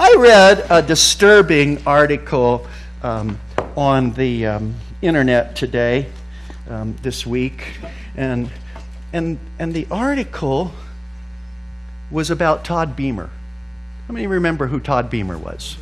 I read a disturbing article um, on the um, internet today, um, this week, and, and, and the article was about Todd Beamer. How many remember who Todd Beamer was?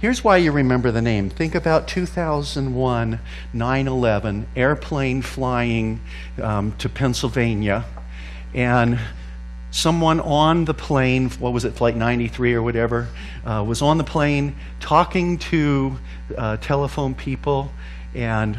Here's why you remember the name. Think about 2001 9 11, airplane flying um, to Pennsylvania, and someone on the plane, what was it, Flight 93 or whatever, uh, was on the plane talking to uh, telephone people and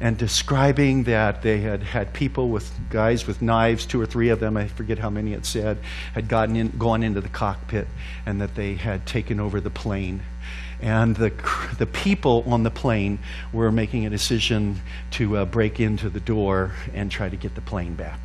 and describing that they had had people with guys with knives, two or three of them, I forget how many it said, had gotten in, gone into the cockpit and that they had taken over the plane. And the, the people on the plane were making a decision to uh, break into the door and try to get the plane back.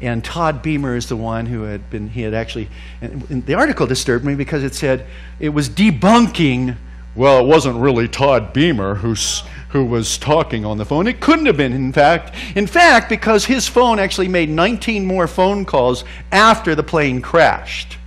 And Todd Beamer is the one who had been, he had actually, and the article disturbed me because it said it was debunking, well, it wasn't really Todd Beamer who's, who was talking on the phone. It couldn't have been, in fact. In fact, because his phone actually made 19 more phone calls after the plane crashed.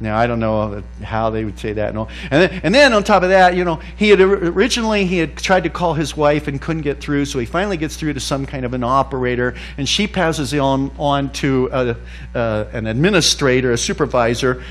Now I don't know how they would say that and all. And then, and then on top of that, you know, he had originally he had tried to call his wife and couldn't get through, so he finally gets through to some kind of an operator, and she passes on on to a, uh, an administrator, a supervisor,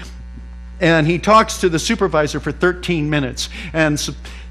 and he talks to the supervisor for 13 minutes, and.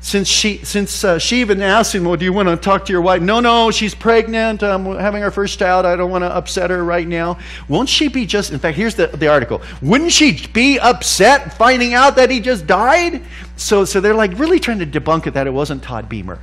Since she since uh, she even asked him, "Well, do you want to talk to your wife?" No, no, she's pregnant. I'm having her first child. I don't want to upset her right now. Won't she be just? In fact, here's the, the article. Wouldn't she be upset finding out that he just died? So so they're like really trying to debunk it that it wasn't Todd Beamer.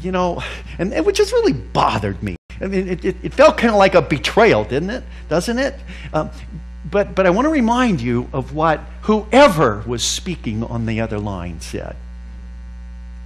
You know, and it just really bothered me. I mean, it, it, it felt kind of like a betrayal, didn't it? Doesn't it? Um, but, but I want to remind you of what whoever was speaking on the other line said.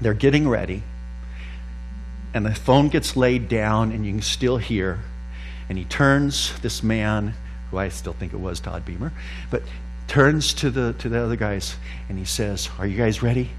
They're getting ready, and the phone gets laid down, and you can still hear. And he turns this man, who I still think it was Todd Beamer, but turns to the to the other guys and he says, "Are you guys ready?"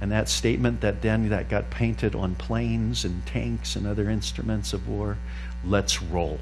And that statement that then that got painted on planes and tanks and other instruments of war, let's roll.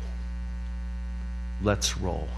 Let's roll.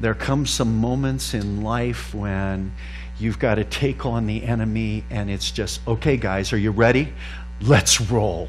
There come some moments in life when You've got to take on the enemy, and it's just, okay, guys, are you ready? Let's roll.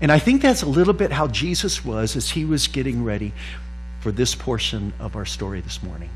And I think that's a little bit how Jesus was as he was getting ready for this portion of our story this morning.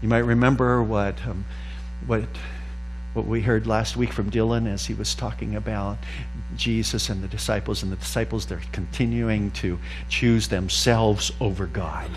You might remember what, um, what, what we heard last week from Dylan as he was talking about Jesus and the disciples, and the disciples, they're continuing to choose themselves over God.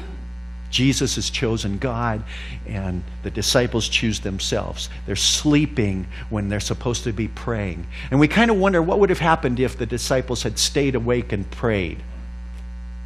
Jesus has chosen God, and the disciples choose themselves. They're sleeping when they're supposed to be praying. And we kind of wonder what would have happened if the disciples had stayed awake and prayed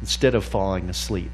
instead of falling asleep.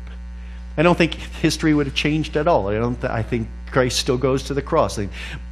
I don't think history would have changed at all. I, don't th- I think Christ still goes to the cross.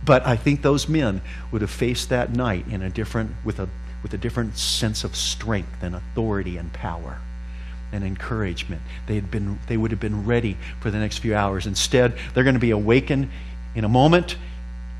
But I think those men would have faced that night in a different, with, a, with a different sense of strength and authority and power and encouragement. They, had been, they would have been ready for the next few hours. Instead, they're going to be awakened in a moment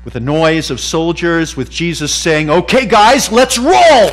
with the noise of soldiers, with Jesus saying, Okay, guys, let's roll.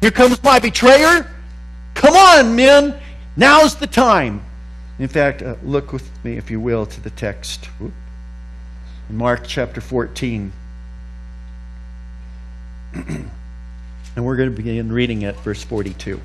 Here comes my betrayer. Come on, men. Now's the time. In fact, uh, look with me, if you will, to the text. In Mark chapter 14. and we're going to begin reading at verse 42.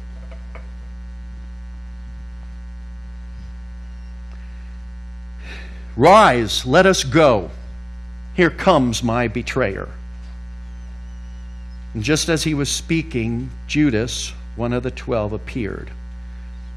Rise, let us go. Here comes my betrayer. And just as he was speaking, Judas, one of the twelve, appeared.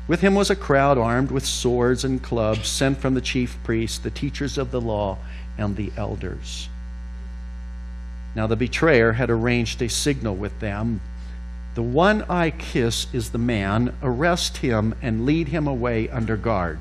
With him was a crowd armed with swords and clubs, sent from the chief priests, the teachers of the law, and the elders. Now the betrayer had arranged a signal with them. The one I kiss is the man. Arrest him and lead him away under guard.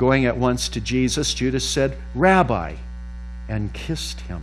Going at once to Jesus, Judas said, Rabbi, and kissed him.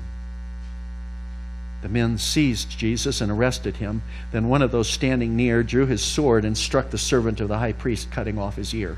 The men seized Jesus and arrested him. Then one of those standing near drew his sword and struck the servant of the high priest, cutting off his ear.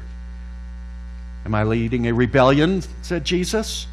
Am I leading a rebellion? said Jesus.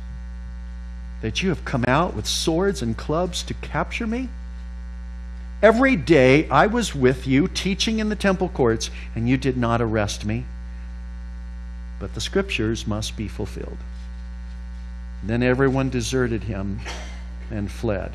That you have come out with swords and clubs to capture me? Every day I was with you teaching in the temple courts, and you did not arrest me. But the scriptures must be fulfilled. Then everyone deserted him and fled.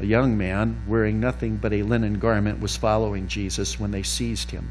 A young man, wearing nothing but a linen garment, was following Jesus when they seized him.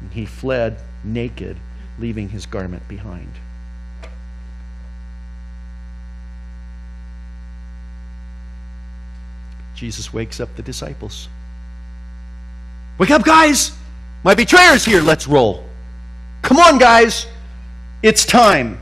And he fled naked, leaving his garment behind. Jesus wakes up the disciples. Wake up, guys! My betrayer's here. Let's roll. Come on, guys. It's time.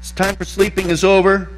It's time for sleeping is over.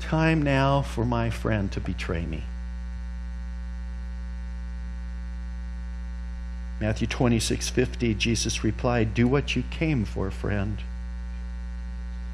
Time now for my friend to betray me. Matthew 26, 50, Jesus replied, Do what you came for, friend.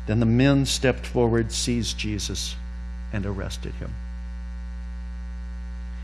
Then the men stepped forward, seized Jesus, and arrested him.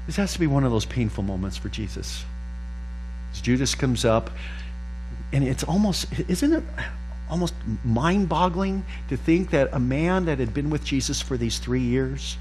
This has to be one of those painful moments for Jesus. As Judas comes up, and it's almost, isn't it almost mind boggling to think that a man that had been with Jesus for these three years,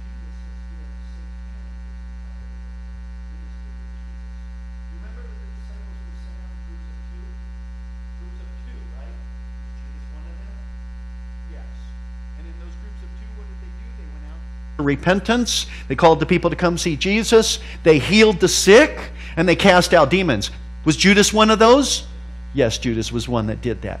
repentance. They called the people to come see Jesus. They healed the sick and they cast out demons. Was Judas one of those? Yes, Judas was one that did that.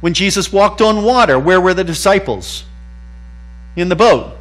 When Jesus walked on water, where were the disciples? In the boat.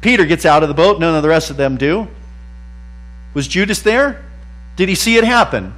Peter gets out of the boat, none of the rest of them do. Was Judas there? Did he see it happen?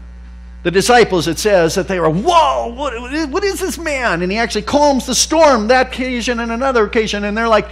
The disciples, it says that they were, Whoa, what, what is this man? And he actually calms the storm that occasion and another occasion, and they're like,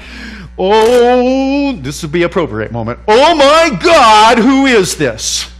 Oh, this would be appropriate moment. Oh my God, who is this?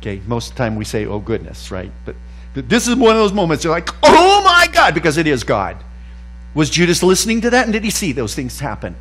Okay, most of the time we say, oh goodness, right? But, but this is one of those moments you're like, oh my God, because it is God. Was Judas listening to that and did he see those things happen?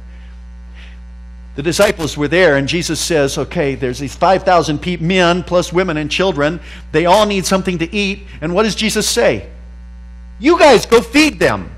The disciples were there, and Jesus says, Okay, there's these 5,000 men plus women and children. They all need something to eat. And what does Jesus say? You guys go feed them.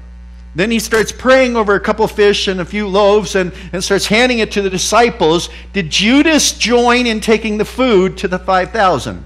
Then he starts praying over a couple fish and a few loaves and, and starts handing it to the disciples. Did Judas join in taking the food to the 5,000?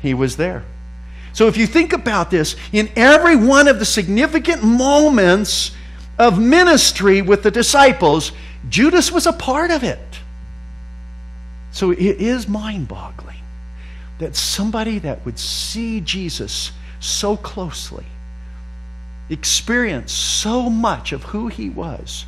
He was there. So if you think about this, in every one of the significant moments of ministry with the disciples, Judas was a part of it. So it is mind boggling that somebody that would see Jesus so closely experienced so much of who he was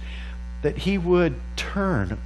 that he would turn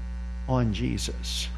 on Jesus.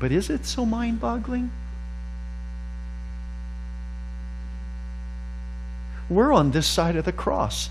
But is it so mind boggling? We're on this side of the cross,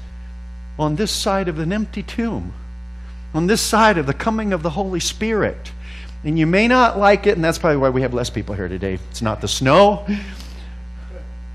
on this side of an empty tomb, on this side of the coming of the Holy Spirit. And you may not like it, and that's probably why we have less people here today. It's not the snow,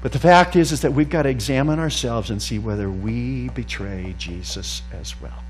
but the fact is, is that we've got to examine ourselves and see whether we betray Jesus as well.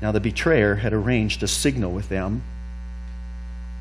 Now, the betrayer had arranged a signal with them.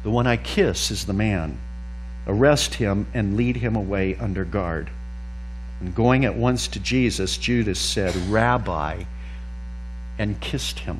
The one I kiss is the man. Arrest him and lead him away under guard. And going at once to Jesus, Judas said, Rabbi, and kissed him.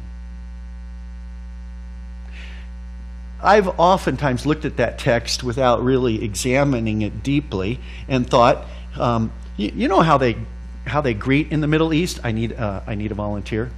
I've oftentimes looked at that text without really examining it deeply and thought, um, you, you, know how they how they greet in the Middle East? I need uh, I need a volunteer.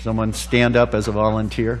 Someone stand up as a volunteer.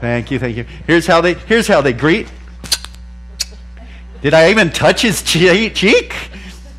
Thank you, thank you. Here's how they here's how they greet. Did I even touch his cheek?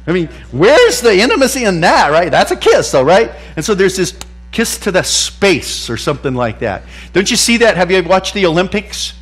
I mean, where's the intimacy in that, right? That's a kiss, though, right? And so there's this kiss to the space or something like that. Don't you see that? Have you watched the Olympics?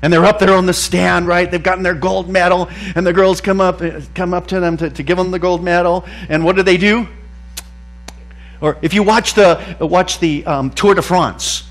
And they're up there on the stand, right? They've gotten their gold medal, and the girls come up, come up to them to, to give them the gold medal. And what do they do? Or if you watch the, watch the um, Tour de France,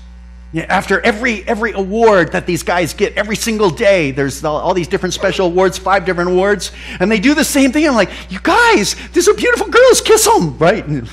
after every, every award that these guys get every single day, there's all, these different special awards, five different awards, and they do the same thing. I'm like, you guys, these are beautiful girls, kiss them, right? And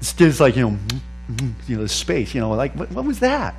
it's like, you know, you know, the space, you know, like, what, what was that?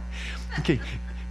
Okay.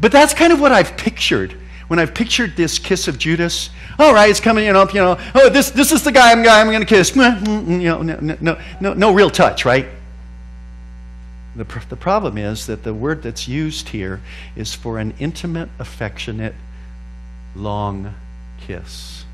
But that's kind of what I've pictured when I've pictured this kiss of Judas, all right, it's coming, you know, you know, oh, this, this is the guy I'm, guy I'm going to kiss. You know, no, no, no, no real touch, right? The, pr- the problem is that the word that's used here is for an intimate, affectionate, long kiss.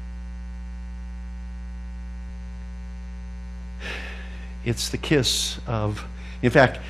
It's the kiss of, in fact,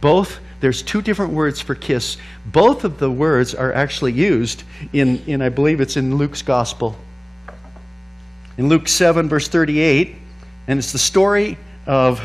both, there's two different words for kiss. Both of the words are actually used in, in I believe it's in Luke's gospel. In Luke 7, verse 38, and it's the story of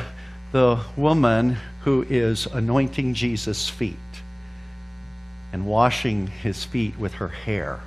the woman who is anointing Jesus' feet and washing his feet with her hair.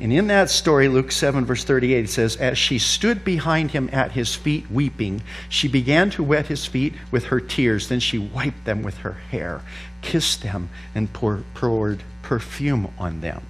And in that story, Luke 7, verse 38, it says, As she stood behind him at his feet weeping, she began to wet his feet with her tears. Then she wiped them with her hair, kissed them, and poured perfume on them.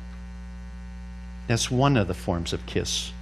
That's one of the forms of kiss.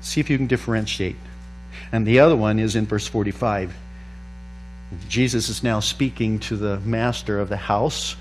See if you can differentiate. And the other one is in verse 45. Jesus is now speaking to the master of the house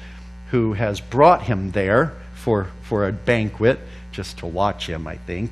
who has brought him there for, for a banquet just to watch him, I think.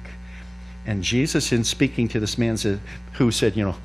And Jesus, in speaking to this man, who said, you know,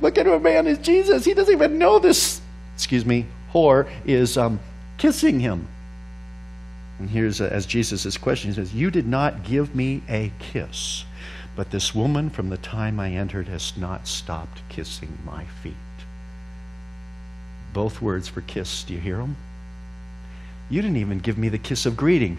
what kind of a man is Jesus? He doesn't even know this, excuse me, whore is um, kissing him. And here's, uh, as Jesus' question, he says, You did not give me a kiss, but this woman from the time I entered has not stopped kissing my feet. Both words for kiss, do you hear them? You didn't even give me the kiss of greeting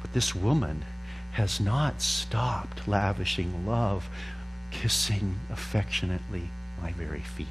But this woman has not stopped lavishing love, kissing affectionately my very feet.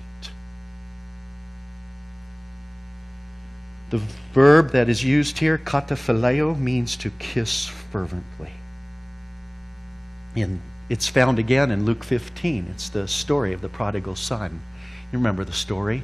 The verb that is used here, kataphileo, means to kiss fervently. It's found again in Luke 15. It's the story of the prodigal son. You remember the story?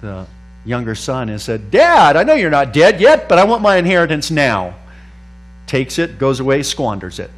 The younger son has said, Dad, I know you're not dead yet, but I want my inheritance now takes it, goes away, squanders it.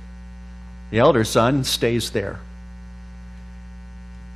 The elder son stays there.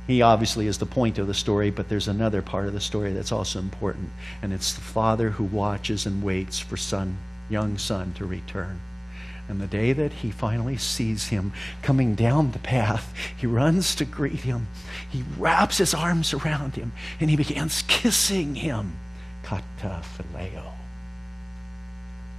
He obviously is the point of the story, but there's another part of the story that's also important, and it's the father who watches and waits for son, young son to return. And the day that he finally sees him coming down the path, he runs to greet him. He wraps his arms around him and he begins kissing him. Kata phileo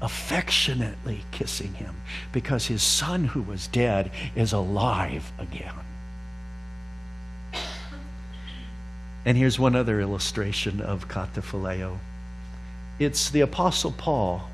affectionately kissing him because his son who was dead is alive again. And here's one other illustration of kataphileo. It's the Apostle Paul.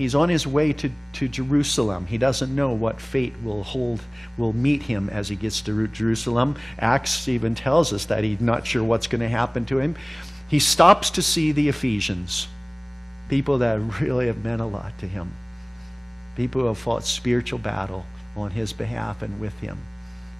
He's on his way to, to Jerusalem. He doesn't know what fate will hold, will meet him as he gets to Jerusalem. Acts even tells us that he's not sure what's going to happen to him. He stops to see the Ephesians people that really have meant a lot to him, people who have fought spiritual battle on his behalf and with him,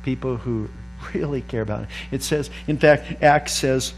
people who really care about him. It says, in fact, Acts says,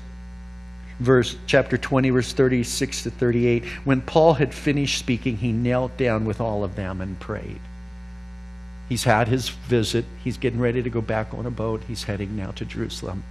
verse chapter 20 verse 36 to 38 when paul had finished speaking he knelt down with all of them and prayed. He's had his visit. He's getting ready to go back on a boat. He's heading now to jerusalem.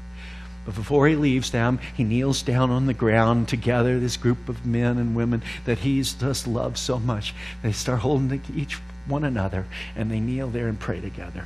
But before he leaves them, he kneels down on the ground together, this group of men and women that he's just loved so much. They start holding each one another and they kneel there and pray together.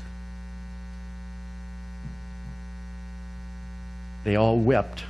They all wept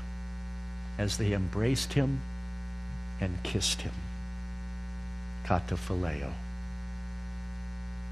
as they embraced him and kissed him. Kataphileo.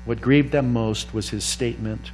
What grieved them most was his statement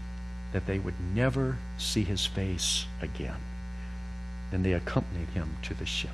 that they would never see his face again and they accompanied him to the ship.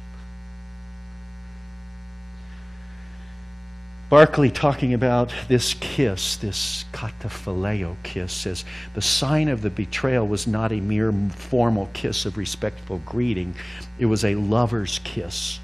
Barclay, talking about this kiss, this kataphileo kiss, says the sign of the betrayal was not a mere formal kiss of respectful greeting, it was a lover's kiss.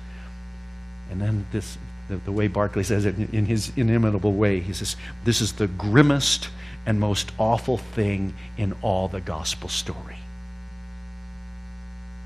And then this, the, the way Barclay says it in his inimitable way, he says, This is the grimmest and most awful thing in all the gospel story.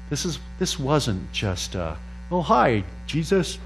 This, is, this wasn't just, a, oh, hi, Jesus.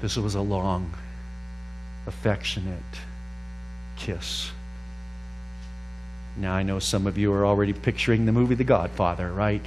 This was a long, affectionate kiss. Now, I know some of you are already picturing the movie The Godfather, right?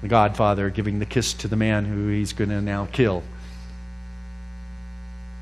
The Godfather giving the kiss to the man who he's going to now kill.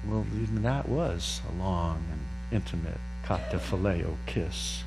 Well, that was a long and intimate kataphileo kiss.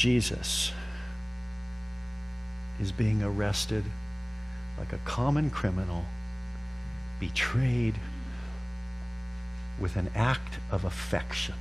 Jesus is being arrested like a common criminal, betrayed with an act of affection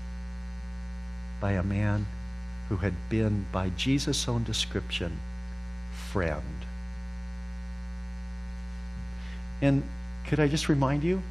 by a man who had been, by Jesus' own description, friend. And could I just remind you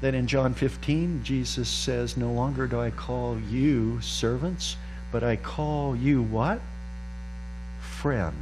that in John 15, Jesus says, No longer do I call you servants, but I call you what? Friend.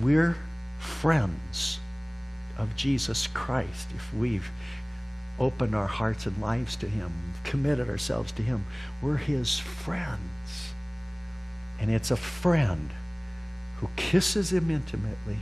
We're friends of Jesus Christ if we've opened our hearts and lives to Him, committed ourselves to Him. We're His friends. And it's a friend who kisses Him intimately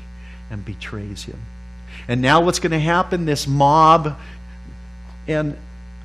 and betrays Him. And now what's going to happen? This mob, and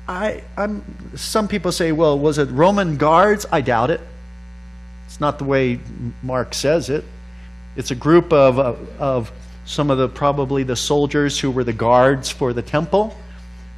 I, I'm, some people say, well, was it Roman guards? I doubt it. It's not the way Mark says it. It's a group of, of, of some of the probably the soldiers who were the guards for the temple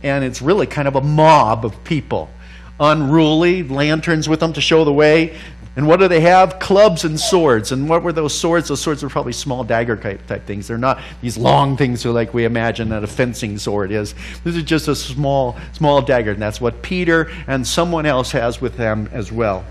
and it's really kind of a mob of people. Unruly, lanterns with them to show the way. And what do they have? Clubs and swords. And what were those swords? Those swords were probably small dagger type, type things. They're not these long things like we imagine that a fencing sword is. This is just a small, small dagger. And that's what Peter and someone else has with them as well.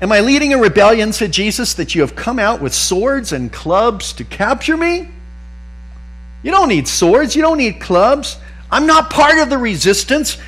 Am I leading a rebellion, said Jesus, that you have come out with swords and clubs to capture me? You don't need swords, you don't need clubs. I'm not part of the resistance.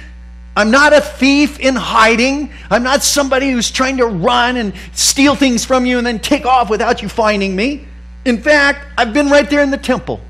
I'm not a thief in hiding. I'm not somebody who's trying to run and steal things from you and then take off without you finding me. In fact, I've been right there in the temple.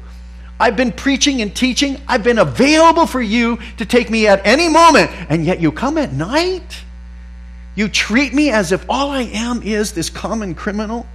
I've been preaching and teaching. I've been available for you to take me at any moment. And yet you come at night? You treat me as if all I am is this common criminal?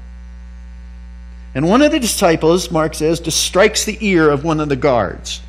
And one of the disciples, Mark says, just strikes the ear of one of the guards.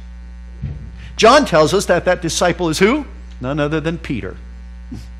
John tells us that that disciple is who? None other than Peter,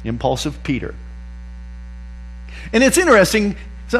impulsive Peter. And it's interesting,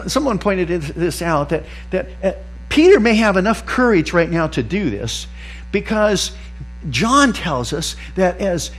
someone pointed this out, that, that uh, Peter may have enough courage right now to do this because John tells us that as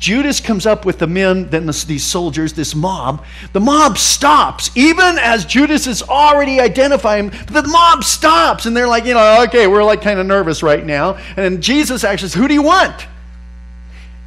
Judas comes up with the men, then these soldiers, this mob. The mob stops, even as Judas is already identifying. The mob stops, and they're like, you know, okay, we're like kind of nervous right now. And Jesus actually says, Who do you want?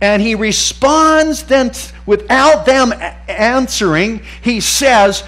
And he responds then without them answering, he says,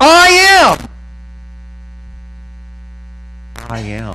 I am. I am.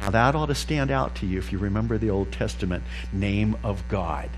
Now, that ought to stand out to you if you remember the Old Testament name of God.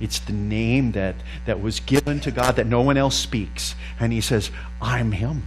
It's the name that, that was given to God that no one else speaks. And he says, I'm Him.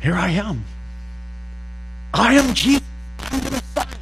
Here I am. I am Jesus. I'm the Messiah.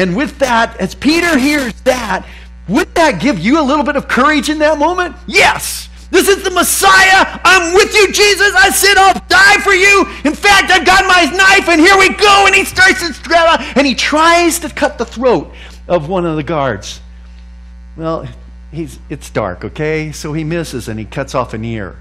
And with that, as Peter hears that, would that give you a little bit of courage in that moment? Yes. This is the Messiah. I'm with you, Jesus. I said I'll die for you. In fact, I've got my knife, and here we go. And he starts to and he tries to cut the throat of one of the guards. Well, he's, it's dark, okay? So he misses and he cuts off an ear.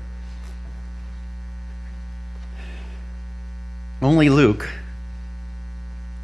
Only Luke,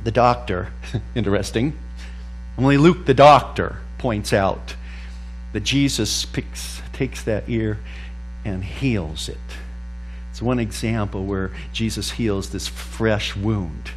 the doctor, interesting, only Luke, the doctor, points out that Jesus picks takes that ear and heals it. It's one example where Jesus heals this fresh wound.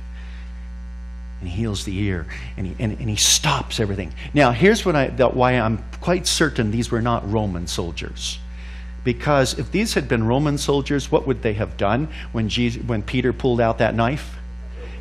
And he heals the ear and he, and, and he stops everything. Now, here's what I, that, why I'm quite certain these were not Roman soldiers. Because if these had been Roman soldiers, what would they have done when, Jesus, when Peter pulled out that knife?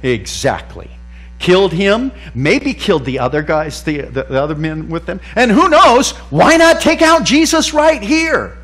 Exactly killed him, maybe killed the other guys, the, the, the, other men with them. And who knows, why not take out Jesus right here?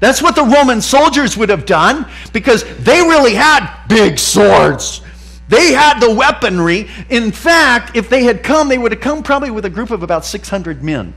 That's what the Roman soldiers would have done because they really had big swords. They had the weaponry. In fact, if they had come, they would have come probably with a group of about 600 men.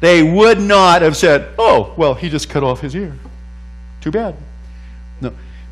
They would not have said, oh, well, he just cut off his ear. Too bad.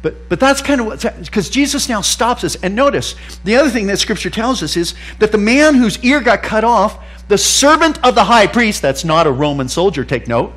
But, but that's kind of what, because Jesus now stops us. And notice, the other thing that Scripture tells us is that the man whose ear got cut off, the servant of the high priest, that's not a Roman soldier, take note,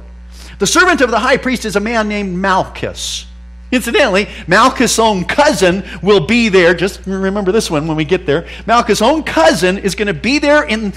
The servant of the high priest is a man named Malchus. Incidentally, Malchus' own cousin will be there. Just remember this one when we get there. Malchus' own cousin is going to be there in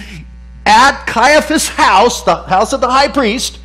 at Caiaphas' house, the house of the high priest,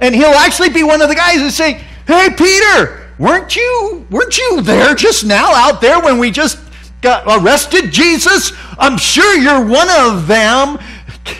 and he'll actually be one of the guys who say, "Hey, Peter, weren't you weren't you there just now out there when we just got arrested Jesus? I'm sure you're one of them."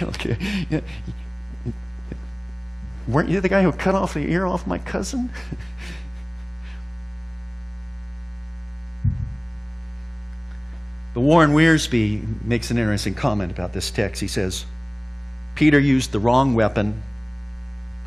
Okay. Weren't you the guy who cut off the ear off my cousin? But Warren Wiersbe makes an interesting comment about this text. He says, Peter used the wrong weapon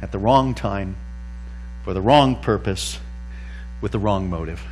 at the wrong time for the wrong purpose with the wrong motive.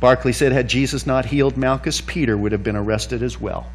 Barclay said, had Jesus not healed Malchus, Peter would have been arrested as well.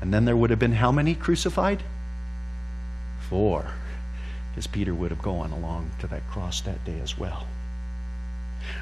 And then there would have been how many crucified? Four. Because Peter would have gone along to that cross that day as well.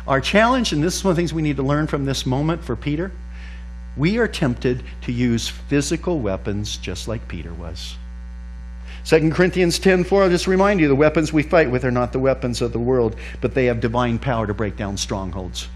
Our challenge, and this is one of the things we need to learn from this moment for Peter, we are tempted to use physical weapons just like Peter was. 2 Corinthians 10:4 I'll just remind you the weapons we fight with are not the weapons of the world, but they have divine power to break down strongholds.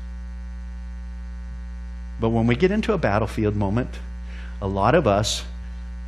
But when we get into a battlefield moment, a lot of us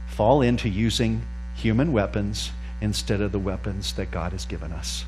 fall into using human weapons instead of the weapons that God has given us.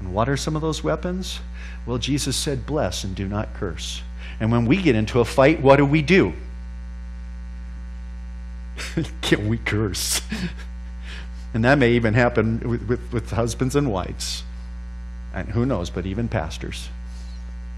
And what are some of those weapons? Well, Jesus said, Bless and do not curse. And when we get into a fight, what do we do? Can we curse? and that may even happen with, with, with husbands and wives. And who knows, but even pastors.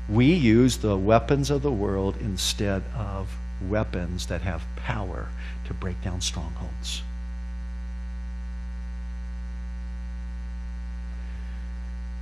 We use the weapons of the world instead of weapons that have power to break down strongholds.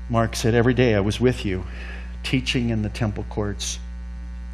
Mark said, Every day I was with you, teaching in the temple courts,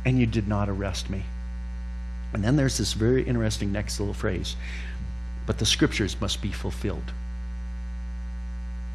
and you did not arrest me. And then there's this very interesting next little phrase but the scriptures must be fulfilled.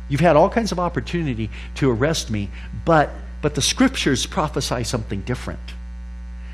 You've had all kinds of opportunity to arrest me, but, but the scriptures prophesy something different.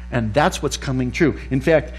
And that's what's coming true. In fact,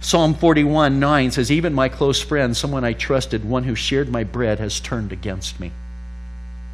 Psalm 41 9 says, Even my close friend, someone I trusted, one who shared my bread, has turned against me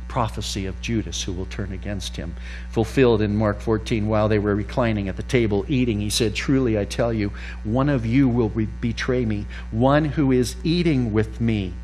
prophecy of Judas who will turn against him. Fulfilled in Mark 14, while they were reclining at the table eating, he said, Truly I tell you, one of you will re- betray me, one who is eating with me.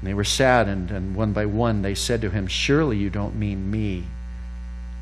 And they were saddened, and one by one they said to him, Surely you don't mean me.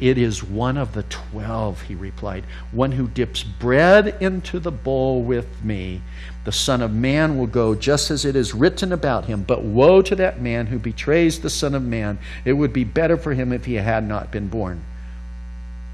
It is one of the twelve, he replied, one who dips bread into the bowl with me. The Son of Man will go just as it is written about him. But woe to that man who betrays the Son of Man. It would be better for him if he had not been born.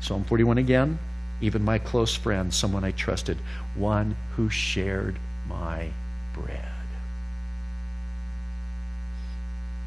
Psalm 41 again. Even my close friend, someone I trusted, one who shared my bread,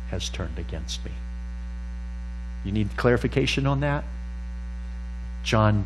has turned against me. You need clarification on that? John,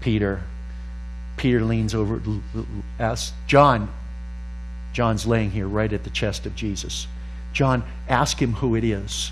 Peter, Peter leans over, asks, John, John's laying here right at the chest of Jesus. John, ask him who it is.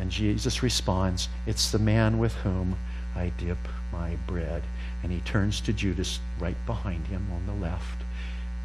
And Jesus responds, It's the man with whom I dip my bread. And he turns to Judas right behind him on the left.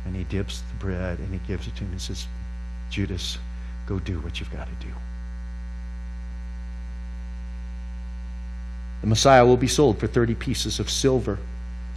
And he dips the bread and he gives it to him and says, Judas, go do what you've got to do. The Messiah will be sold for 30 pieces of silver.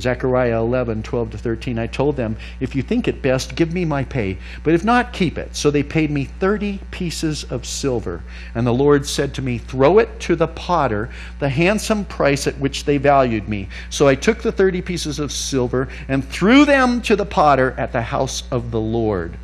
Zechariah 11, 12 to 13. I told them, If you think it best, give me my pay, but if not, keep it. So they paid me 30 pieces of silver. And the Lord said to me, Throw it to the potter, the handsome price at which they valued me. So I took the 30 pieces of silver and threw them to the potter at the house of the Lord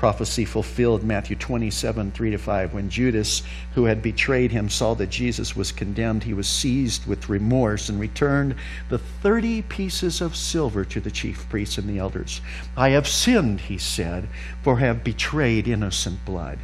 prophecy fulfilled Matthew 27, 3 to 5. When Judas, who had betrayed him, saw that Jesus was condemned, he was seized with remorse and returned the 30 pieces of silver to the chief priests and the elders. I have sinned, he said, for have betrayed innocent blood.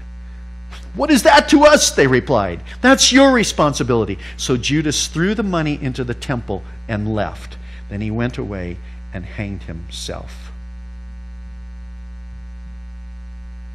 What is that to us? They replied. That's your responsibility. So Judas threw the money into the temple and left. Then he went away and hanged himself.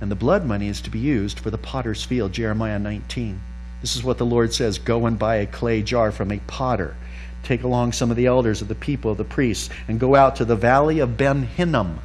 And the blood money is to be used for the potter's field, Jeremiah 19. This is what the Lord says Go and buy a clay jar from a potter. take along some of the elders of the people, of the priests, and go out to the valley of Ben Hinnom.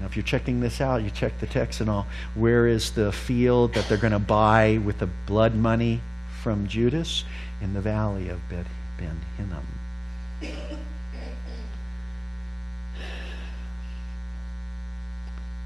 Now, if you're checking this out, you check the text and all. Where is the field that they're going to buy with the blood money from Judas? In the valley of Ben Hinnom.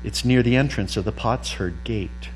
It's near the entrance of the potsherd gate.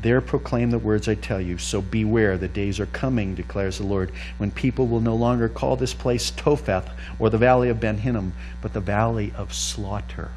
There proclaim the words I tell you. So beware, the days are coming, declares the Lord, when people will no longer call this place Topheth or the valley of Ben Hinnom, but the valley of slaughter.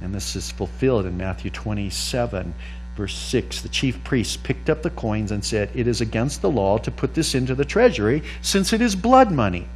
And this is fulfilled in Matthew 27, verse 6. The chief priests picked up the coins and said, It is against the law to put this into the treasury, since it is blood money.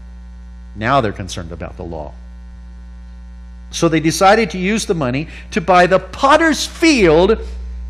Now they're concerned about the law. So they decided to use the money to buy the potter's field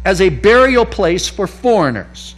as a burial place for foreigners.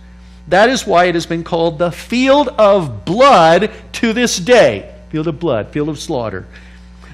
That is why it has been called the field of blood to this day. Field of blood, field of slaughter.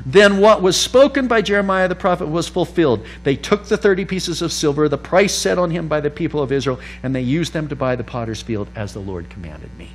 Then what was spoken by Jeremiah the prophet was fulfilled. They took the 30 pieces of silver, the price set on him by the people of Israel, and they used them to buy the potter's field as the Lord commanded me.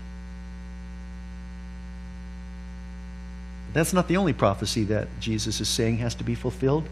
That's not the only prophecy that Jesus is saying has to be fulfilled.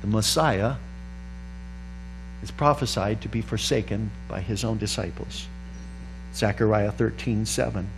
The Messiah is prophesied to be forsaken by his own disciples. Zechariah 13 7.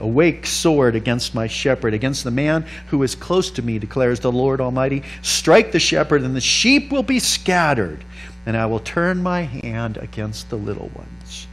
Awake, sword, against my shepherd, against the man who is close to me, declares the Lord Almighty. Strike the shepherd, and the sheep will be scattered, and I will turn my hand against the little ones.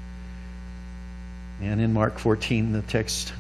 And in Mark 14, the text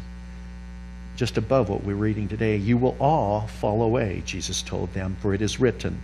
just above what we're reading today. You will all fall away, Jesus told them, for it is written,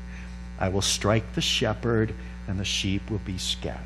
I will strike the shepherd, and the sheep will be scattered.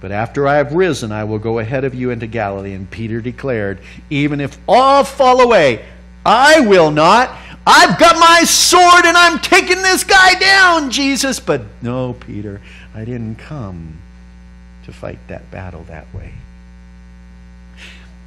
But after I have risen, I will go ahead of you into Galilee. And Peter declared, Even if all fall away, I will not. I've got my sword and I'm taking this guy down, Jesus. But no, Peter, I didn't come to fight that battle that way.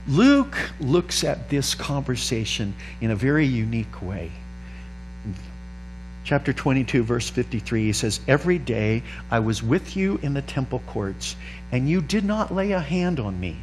Luke looks at this conversation in a very unique way. Chapter 22, verse 53, he says, Every day I was with you in the temple courts, and you did not lay a hand on me.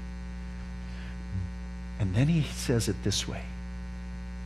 And then he says it this way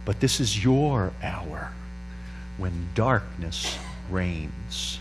But this is your hour when darkness reigns.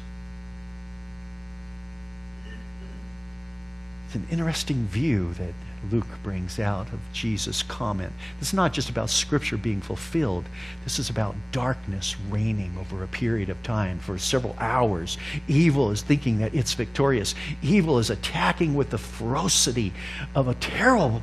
It's an interesting view that Luke brings out of Jesus' comment. This is not just about Scripture being fulfilled. This is about darkness reigning over a period of time for several hours. Evil is thinking that it's victorious. Evil is attacking with the ferocity of a terrible,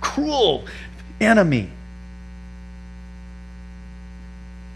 cruel enemy.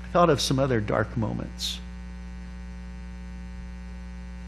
I thought of some other dark moments.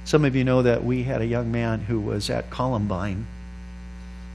Some of you know that we had a young man who was at Columbine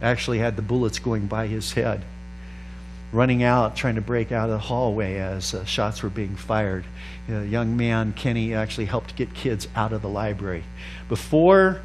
actually had the bullets going by his head, running out, trying to break out of the hallway as uh, shots were being fired. A young man, Kenny, actually helped get kids out of the library. Before,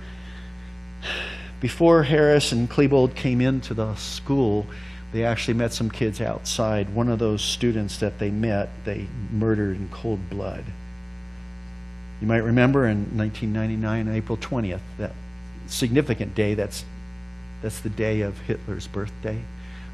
before Harris and Klebold came into the school, they actually met some kids outside. One of those students that they met, they murdered in cold blood. You might remember in 1999, April 20th, that significant day that's that's the day of Hitler's birthday.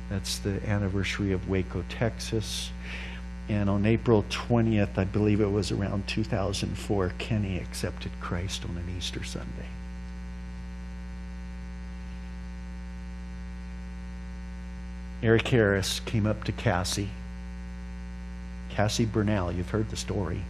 That's the anniversary of Waco, Texas. And on April 20th, I believe it was around 2004, Kenny accepted Christ on an Easter Sunday. Eric Harris came up to Cassie. Cassie Bernall, you've heard the story.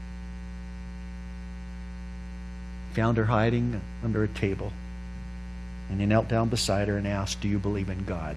Found her hiding under a table. And he knelt down beside her and asked, Do you believe in God?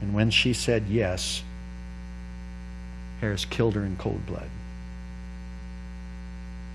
And when she said yes, Harris killed her in cold blood.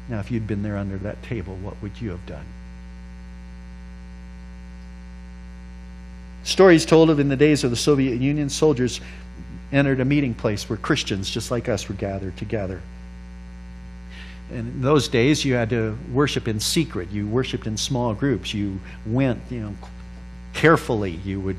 Now, if you'd been there under that table, what would you have done? Stories told of in the days of the Soviet Union, soldiers entered a meeting place where Christians, just like us, were gathered together in those days you had to worship in secret. You worshiped in small groups. You went you know carefully. You would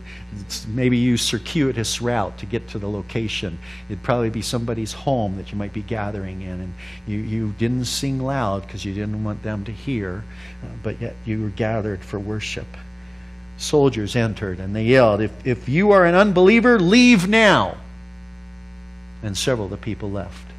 maybe use circuitous route to get to the location. It'd probably be somebody's home that you might be gathering in. And you, you didn't sing loud because you didn't want them to hear uh, but yet you were gathered for worship. Soldiers entered and they yelled, If, if you are an unbeliever, leave now. And several of the people left.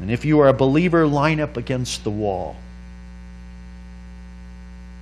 And if you are a believer, line up against the wall.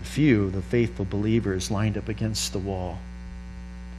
A few, the faithful believers, lined up against the wall,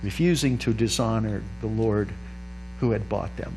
refusing to dishonor the Lord who had bought them.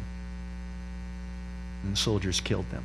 And the soldiers killed them.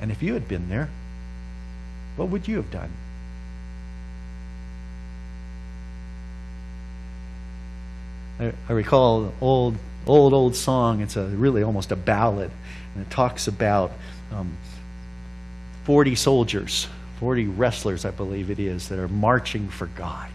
And if you had been there, what would you have done? I, I recall an old, old, old song. It's a really almost a ballad, and it talks about um, 40 soldiers, 40 wrestlers, I believe it is, that are marching for God.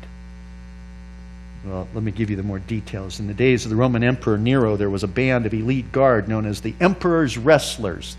Well, let me give you the more details. In the days of the Roman Emperor Nero, there was a band of elite guard known as the Emperor's Wrestlers.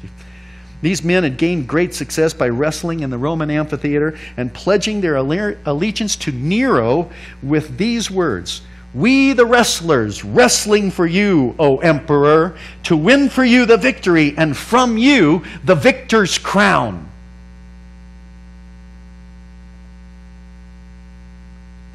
These men had gained great success by wrestling in the Roman amphitheater and pledging their allegiance to Nero with these words We, the wrestlers, wrestling for you, O Emperor, to win for you the victory, and from you the victor's crown.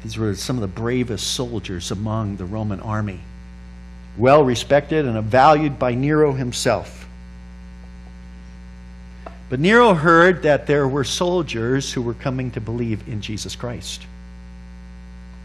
These were some of the bravest soldiers among the Roman army, well respected and valued by Nero himself. But Nero heard that there were soldiers who were coming to believe in Jesus Christ.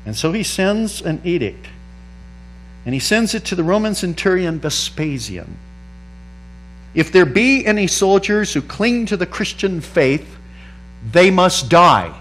And so he sends an edict. And he sends it to the Roman centurion Vespasian. If there be any soldiers who cling to the Christian faith, they must die.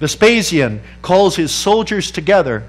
Vespasian calls his soldiers together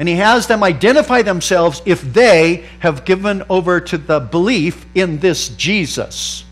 and he has them identify themselves if they have given over to the belief in this Jesus.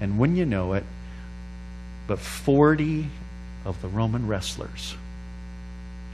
And when you know it, but 40 of the Roman wrestlers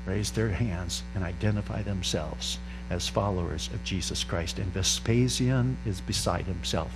raise their hands and identify themselves as followers of Jesus Christ. And Vespasian is beside himself.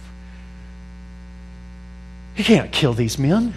He can't kill these men.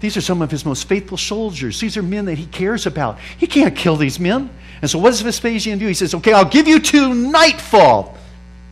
These are some of his most faithful soldiers. These are men that he cares about. He can't kill these men. And so, what does Vespasian do? He says, Okay, I'll give you to nightfall.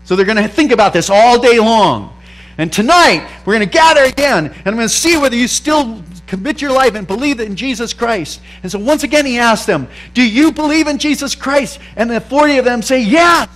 So, they're going to think about this all day long. And tonight, we're going to gather again, and I'm going to see whether you still commit your life and believe in Jesus Christ. And so, once again, he asks them, Do you believe in Jesus Christ? And the 40 of them say, Yes.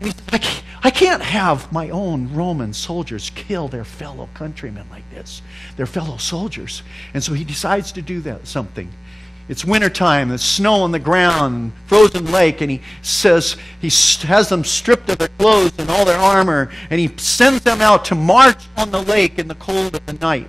And he says, I can't have my own Roman soldiers kill their fellow countrymen like this, their fellow soldiers. And so he decides to do that something. It's wintertime, there's snow on the ground, frozen lake, and he says he has them stripped of their clothes and all their armor, and he sends them out to march on the lake in the cold of the night.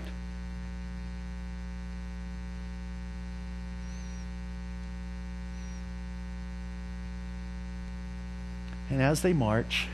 And as they march,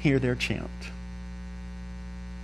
hear their chant.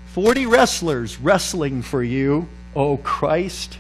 Forty wrestlers wrestling for you, O Christ,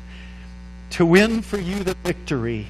to win for you the victory,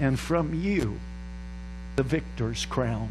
and from you the victor's crown.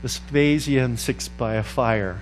Vespasian sits by a fire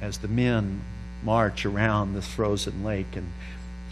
as the men march around this frozen lake, and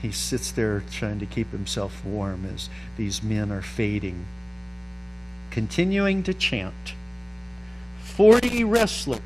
he sits there trying to keep himself warm as these men are fading continuing to chant 40 wrestlers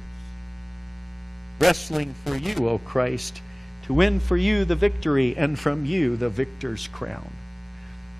wrestling for you, O Christ, to win for you the victory and from you the victor's crown.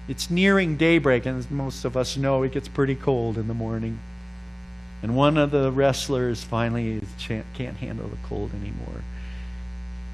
It's nearing daybreak, and as most of us know, it gets pretty cold in the morning. And one of the wrestlers finally can't handle the cold anymore.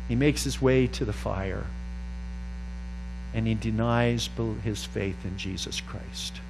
He makes his way to the fire and he denies his faith in Jesus Christ.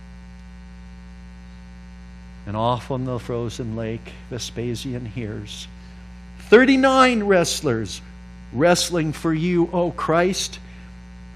And off on the frozen lake, Vespasian hears 39 wrestlers wrestling for you, O Christ,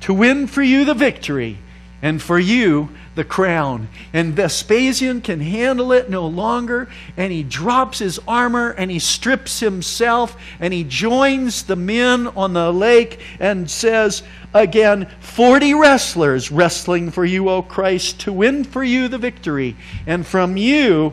to win for you the victory and for you the crown. And Vespasian can handle it no longer, and he drops his armor and he strips himself and he joins the men on the lake and says, Again, 40 wrestlers wrestling for you, O Christ, to win for you the victory, and from you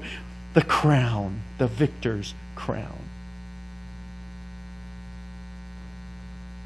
the crown, the victor's crown.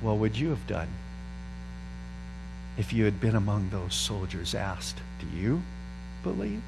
What would you have done if you had been among those soldiers asked, Do you believe?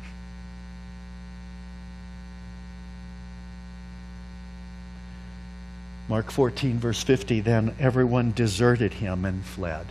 Mark 14, verse 50 then everyone deserted him and fled.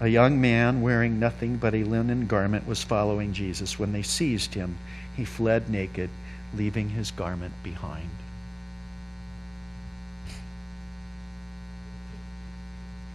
A young man wearing nothing but a linen garment was following Jesus. When they seized him, he fled naked, leaving his garment behind.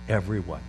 Everyone,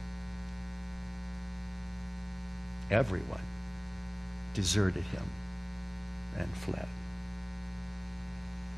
everyone deserted him and fled.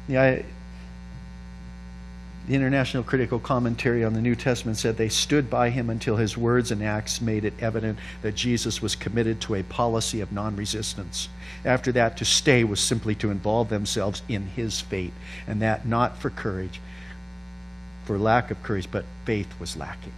Yeah, the International Critical Commentary on the New Testament said they stood by him until his words and acts made it evident that Jesus was committed to a policy of non resistance. After that, to stay was simply to involve themselves in his fate, and that not for courage, for lack of courage, but faith was lacking.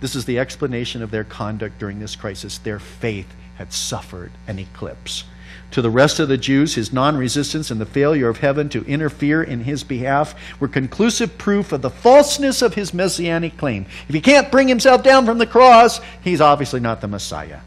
This is the explanation of their conduct during this crisis. Their faith had suffered an eclipse. To the rest of the Jews, his non resistance and the failure of heaven to interfere in his behalf were conclusive proof of the falseness of his messianic claim. If he can't bring himself down from the cross, he's obviously not the Messiah.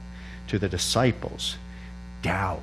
To the disciples, doubt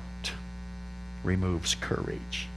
removes courage.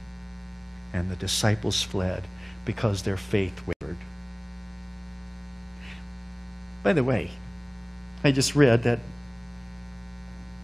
And the disciples fled because their faith By the way, I just read that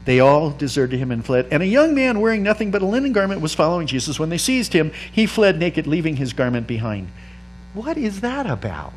they all deserted him and fled. And a young man wearing nothing but a linen garment was following Jesus. When they seized him, he fled naked, leaving his garment behind. What is that about?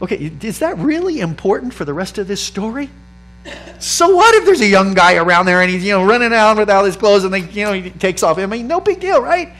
Okay, is that really important for the rest of this story? So what if there's a young guy around there and he's you know running out without his clothes and they, you know he takes off? I mean, no big deal, right?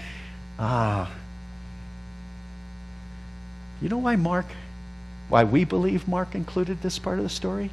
Ah. You know why Mark, why we believe Mark included this part of the story?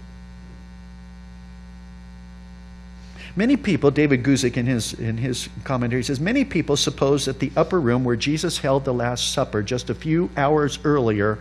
Many people, David Guzik in his, in his commentary says, many people suppose that the upper room where Jesus held the Last Supper just a few hours earlier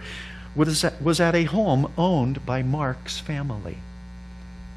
was at, was at a home owned by Mark's family.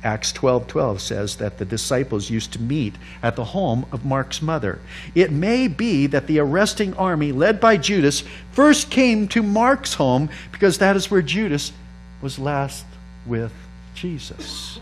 Acts 12:12 12 says that the disciples used to meet at the home of Mark's mother. It may be that the arresting army led by Judas first came to Mark's home because that is where Judas was last with Jesus.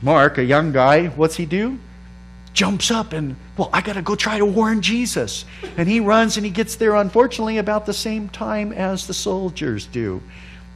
Mark, a young guy, what's he do? Jumps up and, well, I got to go try to warn Jesus. And he runs and he gets there, unfortunately, about the same time as the soldiers do.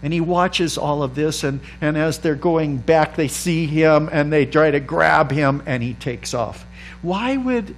And he watches all of this, and, and as they're going back, they see him and they try to grab him, and he takes off. Why would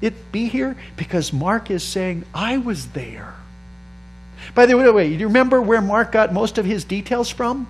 it be here? Because Mark is saying, I was there. By the way, wait, you remember where Mark got most of his details from?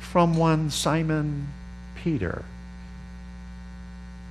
From one Simon Peter,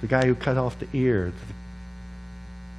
the guy who cut off the ear,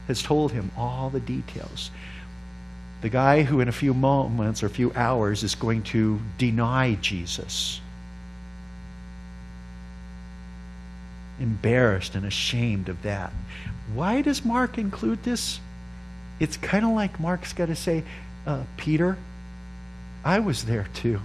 has told him all the details. The guy who, in a few moments or a few hours, is going to deny Jesus. Embarrassed and ashamed of that. Why does Mark include this? It's kind of like Mark's got to say, uh, Peter, I was there too.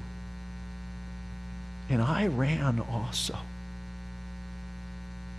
And I ran also.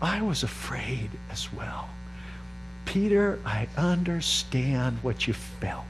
I was afraid as well. Peter, I understand what you felt.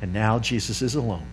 And now Jesus is alone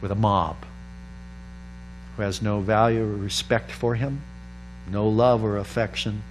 with a mob who has no value or respect for him, no love or affection,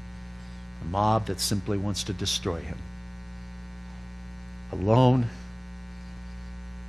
a mob that simply wants to destroy him. Alone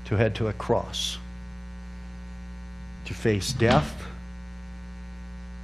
to head to a cross to face death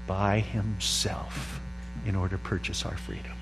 by himself in order to purchase our freedom.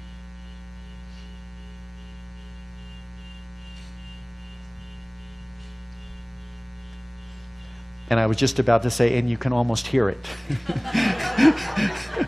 And I was just about to say, and you can almost hear it.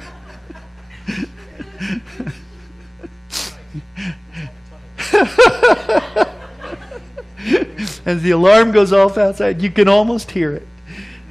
As the alarm goes off outside, you can almost hear it.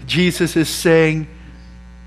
Jesus is saying,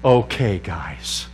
Okay, guys,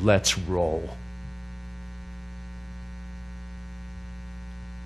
let's roll.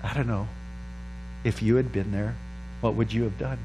I don't know. If you had been there, what would you have done?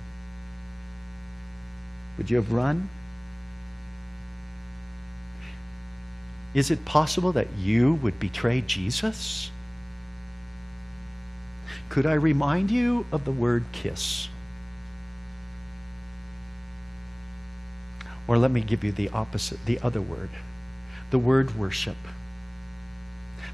Would you have run? Is it possible that you would betray Jesus? Could I remind you of the word kiss? Or let me give you the opposite, the other word the word worship.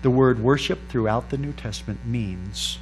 The word worship throughout the New Testament means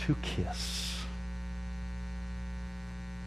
to kiss.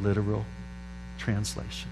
Literal translation.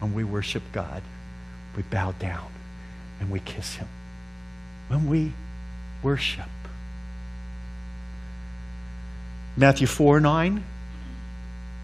When we worship God, we bow down and we kiss Him. When we worship. Matthew 4 9,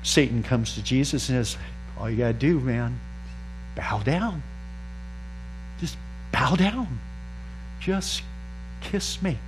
Satan comes to Jesus and says, All you got to do, man, bow down. Just bow down. Just kiss me.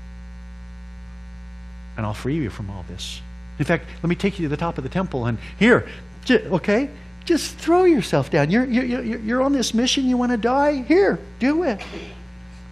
And I'll free you from all this. In fact, let me take you to the top of the temple and here, okay? Just throw yourself down. You're, you're, you're on this mission, you want to die? Here, do it.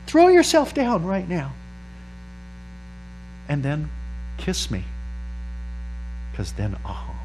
Throw yourself down right now. And then kiss me. Because then I'll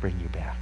bring you back.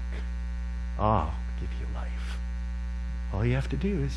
I'll give you life. All you have to do is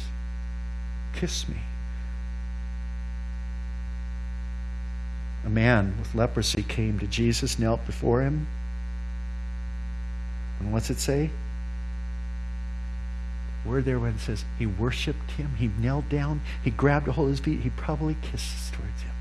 kiss me. A man with leprosy came to Jesus, knelt before him. And what's it say? Word there when it says he worshiped him, he knelt down, he grabbed a hold of his feet, he probably kisses towards him.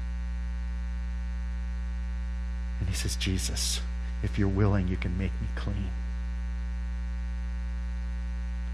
And he says, Jesus, if you're willing, you can make me clean.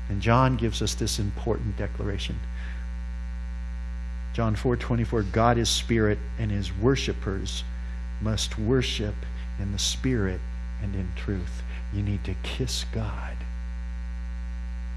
And John gives us this important declaration. John 4:24 God is spirit and his worshipers must worship in the spirit and in truth. You need to kiss God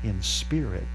in spirit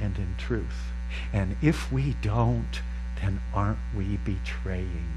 and in truth. And if we don't, then aren't we betraying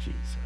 Jesus?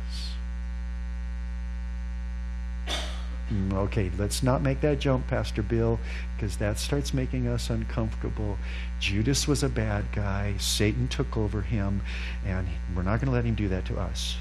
Mm, okay, let's not make that jump, Pastor Bill, because that starts making us uncomfortable. Judas was a bad guy. Satan took over him, and we're not going to let him do that to us.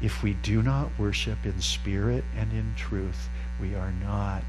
If we do not worship in spirit and in truth, we are not,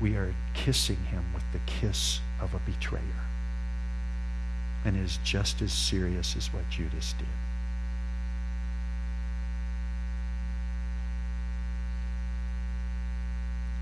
we are kissing him with the kiss of a betrayer. And is just as serious as what Judas did.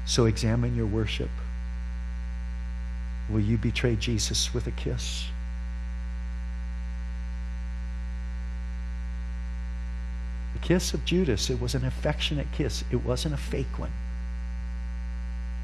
So examine your worship. Will you betray Jesus with a kiss? The kiss of Judas, it was an affectionate kiss. It wasn't a fake one.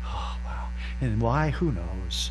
Oh, wow. And why? Who knows?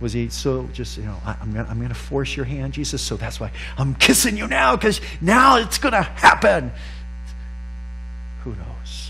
Was he so just, you know, I, am going I'm to force your hand, Jesus, so that's why I'm kissing you now because now it's going to happen. Who knows?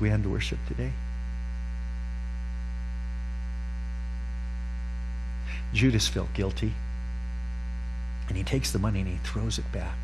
As we end worship today. Judas felt guilty. And he takes the money and he throws it back.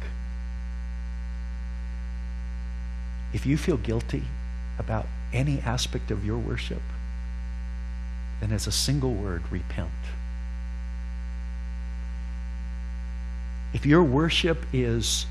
If you feel guilty about any aspect of your worship, then as a single word repent. If your worship is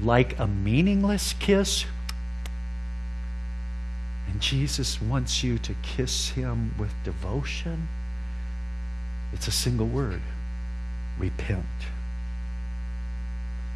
like a meaningless kiss, Jesus wants you to kiss him with devotion. It's a single word repent.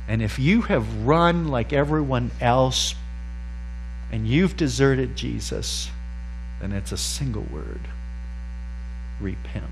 And if you have run like everyone else and you've deserted Jesus, then it's a single word repent.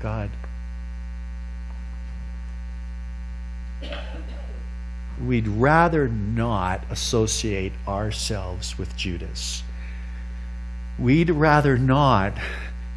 God we'd rather not associate ourselves with Judas. We'd rather not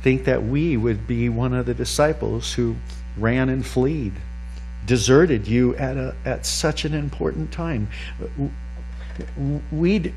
think that we would be one of the disciples who ran and fled, deserted you at, a, at such an important time. We'd,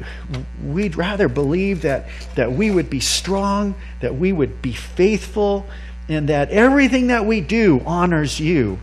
we'd rather believe that, that we would be strong, that we would be faithful, and that everything that we do honors you.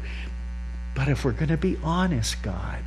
But if we're going to be honest, God,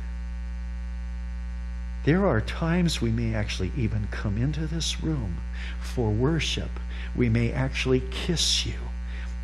there are times we may actually even come into this room for worship. We may actually kiss you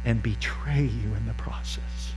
and betray you in the process.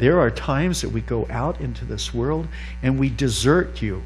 There are times that we go out into this world and we desert you.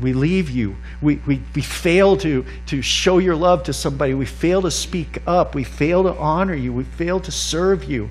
We leave you. We, we, we fail to, to show your love to somebody. We fail to speak up. We fail to honor you. We fail to serve you.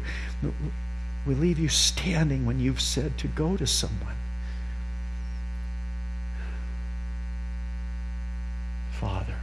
We leave you standing when you've said to go to someone. Father,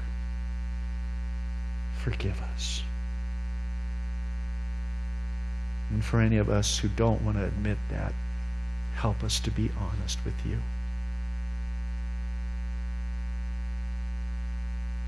forgive us. And for any of us who don't want to admit that, help us to be honest with you.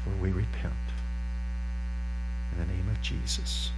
For we repent. In the name of Jesus.